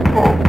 Oh.